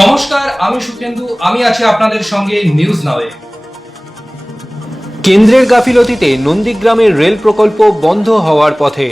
নমস্কার, আমি সুখেন্দু, আমি আছি আপনাদের সঙ্গে নিউজ নাওয়ে কেন্দ্রের গাফিলতিতে নন্দীগ্রামের রেল প্রকল্প বন্ধ হওয়ার পথে।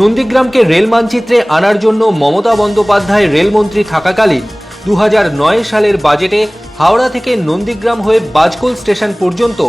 নন্দীগ্রামকে রেল মানচিত্রে আনার জন্য মমতা বন্দ্যোপাধ্যায় রেলমন্ত্রী থাকাকালীন দু হাজার নয় সালের বাজেটে হাওড়া থেকে নন্দীগ্রাম হয়ে বাজকুল স্টেশন পর্যন্ত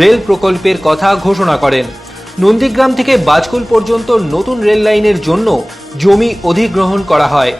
রেল প্রকল্পের কথা ঘোষণা করেন। নন্দীগ্রাম থেকে বাজকুল পর্যন্ত নতুন রেল লাইনের জন্য জমি অধিগ্রহণ করা হয়।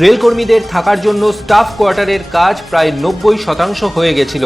রেলকর্মীদের থাকার জন্য স্টাফ কোয়ার্টারের কাজ প্রায় নব্বই শতাংশ হয়ে গেছিল।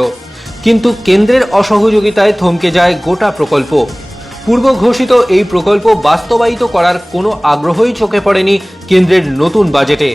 কিন্তু কেন্দ্রের অসহযোগিতায় থমকে যায় গোটা প্রকল্প। পূর্ব ঘোষিত এই প্রকল্প বাস্তবায়িত করার কোনো আগ্রহই চোখে পড়েনি কেন্দ্রের নতুন বাজেটে।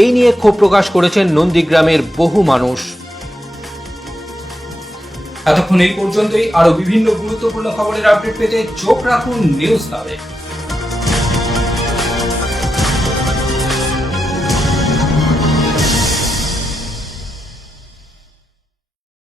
এই নিয়ে ক্ষোভ প্রকাশ করেছেন নন্দীগ্রামের বহু মানুষ। এতক্ষণ এই পর্যন্তই। আরও বিভিন্ন গুরুত্বপূর্ণ খবরের আপডেট পেতে চোখ রাখুন নিউজ নাওয়ে